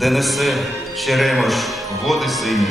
де несе черемош води сині,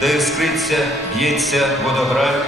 де іскриться, б'ється водограй,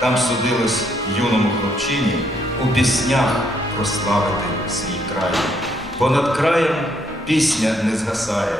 там судилось юному хлопчині у піснях прославити свій край. Понад краєм пісня не згасає,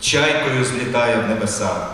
чайкою злітає в небеса,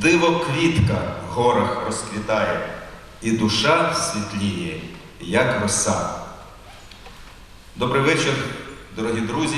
диво квітка в горах розквітає, і душа світліє, як роса. Добрий вечір, дорогі друзі.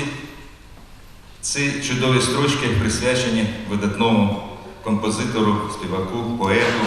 Ці чудові строчки присвячені видатному композитору, співаку, поету,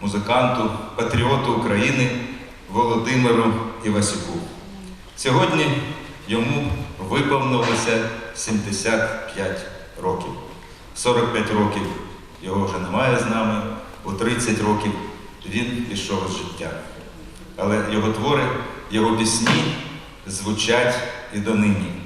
музиканту, патріоту України Володимиру Івасюку. Сьогодні йому виповнилося 75 років. 45 років його вже немає з нами, у 30 років він пішов з життя. Але його твори, його пісні звучать і донині.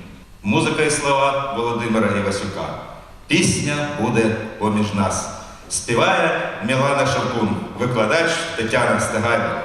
Музика і слова Володимира Івасюка. Пісня буде поміж нас. Співає Мілана Шаркун, викладач Тетяна Стегайда.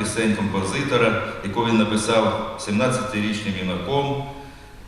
Пісень композитора, яку він написав 17-річним юнаком,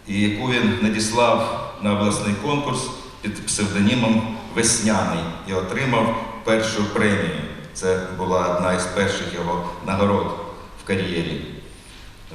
і яку він надіслав на обласний конкурс під псевдонімом Весняний і отримав першу премію. Це була одна із перших його нагород в кар'єрі.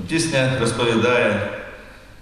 Пісня розповідає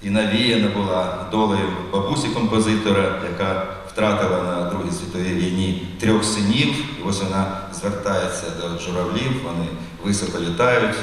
і навіяна була долею бабусі композитора, яка втратила на Другій світовій війні трьох синів. І ось вона звертається до журавлів, вони високо літають,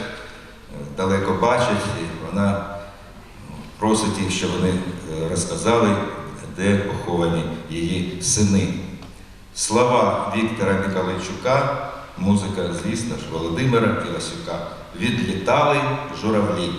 далеко бачать, і вона просить їх, щоб вони е, розказали, де поховані її сини. Слова Віктора Миколайчука музика, звісно ж, Володимира Івасюка. Відлітали журавлі.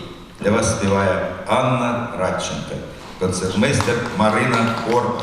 Для вас співає Анна Радченка, концертмейстер Марина Корба.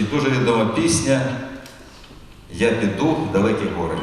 Прозвучить дуже відома пісня Я піду в далекі гори,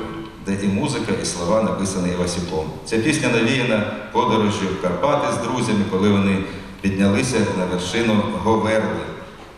де і музика, і слова написані Івасюком. Ця пісня навіяна подорожжю в Карпати з друзями, коли вони піднялися на вершину Говерли.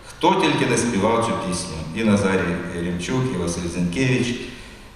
Хто тільки не співав цю пісню? І Назарій Єремчук, і Василь Зінкевич,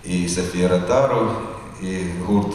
і Софія Ротару, і гурт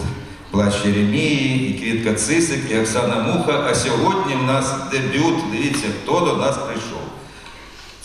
Плач Єремії, і Квітка Цисик, і Оксана Муха. А сьогодні в нас дебют. Дивіться, хто до нас прийшов.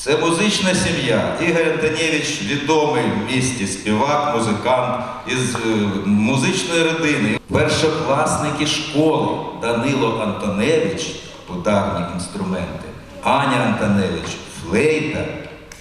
Це музична сім'я. Ігор Антонєвич відомий в місті співак, музикант із е, музичної родини. Першокласники школи Данило Антоневич ударні інструменти, Аня Антоневич флейта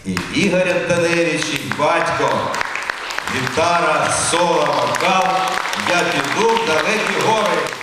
і Ігор Антоневич, їх батько, гітара, соло, вокал. Я піду в далекі гори.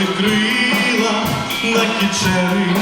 На крила на кічери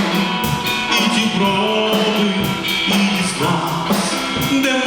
і ті брови, і дізнавсь, де моя мила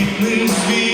Світ не.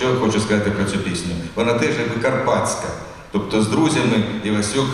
що я хочу сказати про цю пісню. Вона теж якби карпатська. Тобто з друзями Івасюк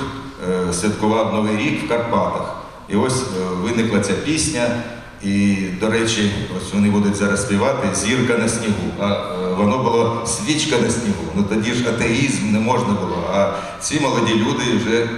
е, святкував Новий рік в Карпатах. І ось е, виникла ця пісня. І, до речі, ось вони будуть зараз співати зірка на снігу. А е, воно було свічка на снігу. Ну тоді ж атеїзм не можна було. А ці молоді люди вже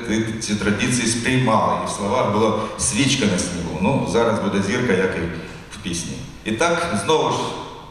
ці традиції сприймали. І в словах було свічка на снігу. Ну, зараз буде зірка, як і в пісні. І так знову ж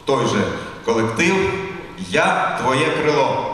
той же колектив. Я твоє крило.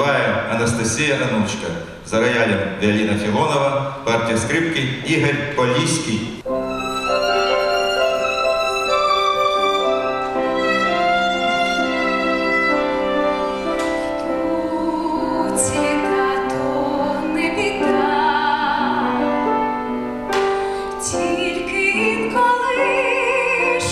Співає Анастасія Анучка за роялем Віаліна Філонова, партія скрипки Ігор Поліський.